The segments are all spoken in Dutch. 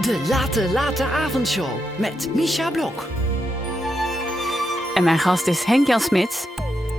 De Late Late Avondshow met Misha Blok. En mijn gast is Henk-Jan Smits.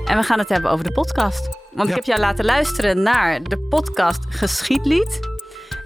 En we gaan het hebben over de podcast. Want Ja. ik heb jou laten luisteren naar de podcast Geschiedlied.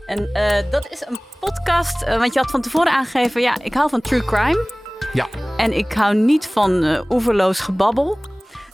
En eh, dat is een podcast, eh, want je had van tevoren aangegeven... ja, ik hou van true crime. Ja. En ik hou niet van eh oeverloos gebabbel.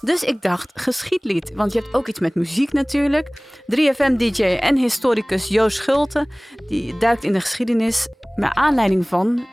Dus ik dacht, geschiedlied. Want je hebt ook iets met muziek natuurlijk. 3FM-dj en historicus Joost Schulte... die duikt in de geschiedenis... naar aanleiding van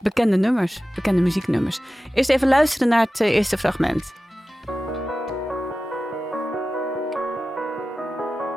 bekende nummers, bekende muzieknummers. Eerst even luisteren naar het eh, eerste fragment.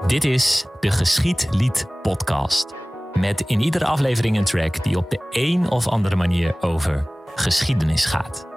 Dit is de Geschiedlied Podcast. Met in iedere aflevering een track die op de een of andere manier over geschiedenis gaat.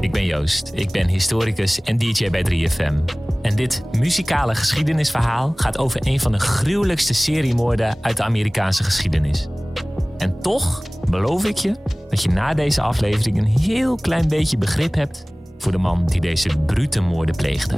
Ik ben Joost, ik ben historicus en DJ bij 3FM. En dit muzikale geschiedenisverhaal gaat over een van de gruwelijkste seriemoorden uit de Amerikaanse geschiedenis. En toch beloof ik je dat je na deze aflevering een heel klein beetje begrip hebt voor de man die deze brute moorden pleegde.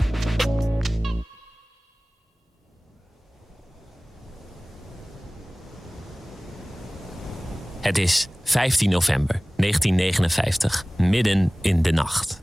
Het is 15 november 1959, midden in de nacht.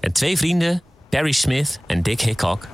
En twee vrienden, Perry Smith en Dick Hickok,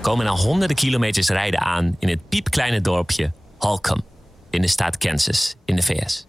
komen na honderden kilometers rijden aan in het piepkleine dorpje Holcomb in de staat Kansas in de VS.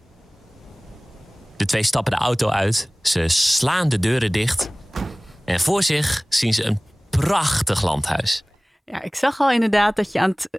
De twee stappen de auto uit, ze slaan de deuren dicht en voor zich zien ze een prachtig landhuis. Ja, ik zag al inderdaad dat je aan het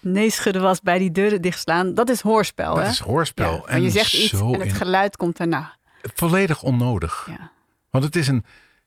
neeschudden was bij die deuren dichtslaan. Dat is hoorspel, Dat hè? is hoorspel. Ja, en je zegt iets en het geluid komt daarna. volledig onnodig. Ja. Want het is een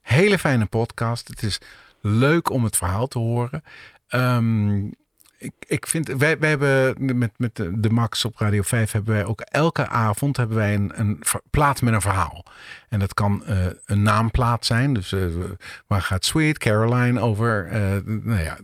hele fijne podcast. Het is leuk om het verhaal te horen. Ehm, ik, ik vind, wij, wij hebben met, met de, Max op Radio 5 hebben wij ook elke avond hebben wij een, een plaat met een verhaal. En dat kan eh, een naamplaat zijn. Dus eh, waar gaat Sweet Caroline over? Eh, nou ja,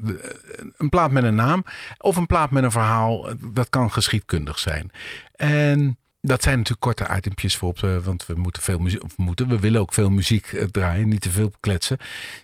een plaat met een naam. Of een plaat met een verhaal. Dat kan geschiedkundig zijn. En dat zijn natuurlijk korte itempjes voor op de, want we moeten veel muziek, moeten, we willen ook veel muziek eh, draaien, niet te veel kletsen.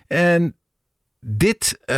En dit eh,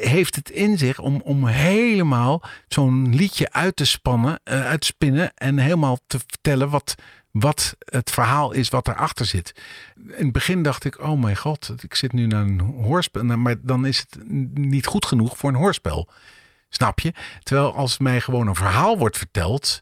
heeft het in zich om, om helemaal zo'n liedje uit te spannen, eh, uit te spinnen en helemaal te vertellen wat, wat het verhaal is wat erachter zit. In het begin dacht ik, oh mijn god, ik zit nu naar een hoorspel, nou, maar dan is het niet goed genoeg voor een hoorspel. Snap je? Terwijl als mij gewoon een verhaal wordt verteld,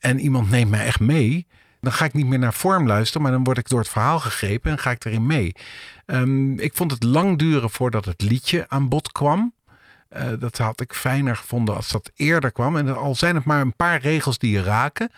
en iemand neemt mij echt mee, dan ga ik niet meer naar vorm luisteren, maar dan word ik door het verhaal gegrepen en ga ik erin mee. Ehm, ik vond het lang duren voordat het liedje aan bod kwam. Eh, dat had ik fijner gevonden als dat eerder kwam. En al zijn het maar een paar regels die je raken.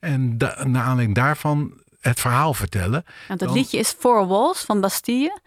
En da- naar aanleiding daarvan het verhaal vertellen. Want het Dan- liedje is Four Walls van Bastille.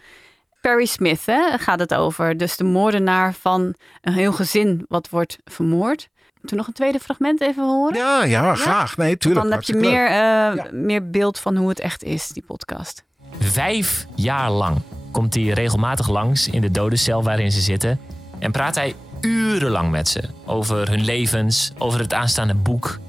Perry Smith hè, gaat het over. Dus de moordenaar van een heel gezin wat wordt vermoord. Moeten we nog een tweede fragment even horen? Ja, ja, graag. Nee, tuurlijk. Dan heb je meer, eh, meer beeld van hoe het echt is, die podcast. Vijf jaar lang komt hij regelmatig langs in de dodencel waarin ze zitten en praat hij urenlang met ze over hun levens, over het aanstaande boek,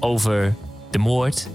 over de moord.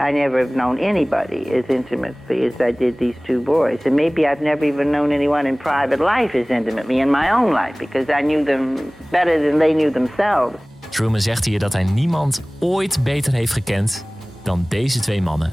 I never have known anybody as intimately as I did these two boys. And maybe I've never even known anyone in private life as intimately in my own life because I knew them better than they knew themselves. Truman zegt hier dat hij niemand ooit beter heeft gekend dan deze twee mannen.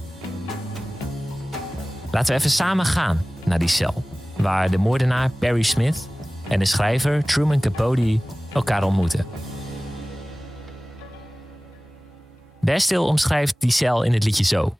Laten we even samen gaan naar die cel, waar de moordenaar Perry Smith en de schrijver Truman Capote elkaar ontmoeten. Bastille omschrijft die cel in het liedje zo.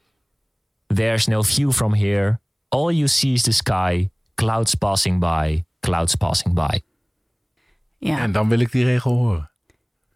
There's no view from here, all you see is the sky, clouds passing by, clouds passing by. Ja, En dan wil ik die regel horen.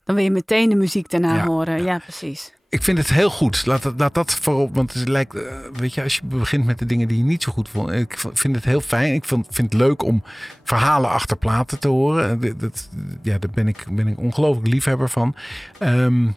dan wil je meteen de muziek daarna Ja. horen. Ja, precies. Ik vind het heel goed. Laat dat, laat dat voorop. Want het lijkt, eh, weet je, als je begint met de dingen die je niet zo goed vond. Ik vind het heel fijn. Ik vond, vind het leuk om verhalen achter platen te horen. Eh, Dat, ja, daar ben ik, ben ik ongelooflijk liefhebber van. Ehm,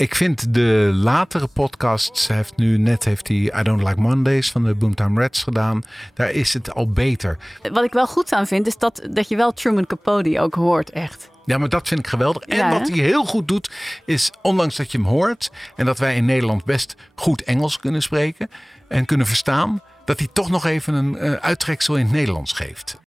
ik vind de latere podcasts, hij heeft nu net heeft hij I Don't Like Mondays van de Boomtown Rats gedaan. Daar is het al beter. Wat ik wel goed aan vind, is dat, dat je wel Truman Capote ook hoort, echt. Ja, maar dat vind ik geweldig. En Ja, wat hij heel goed doet, is ondanks dat je hem hoort en dat wij in Nederland best goed Engels kunnen spreken en kunnen verstaan, dat hij toch nog even een eh, uittreksel in het Nederlands geeft.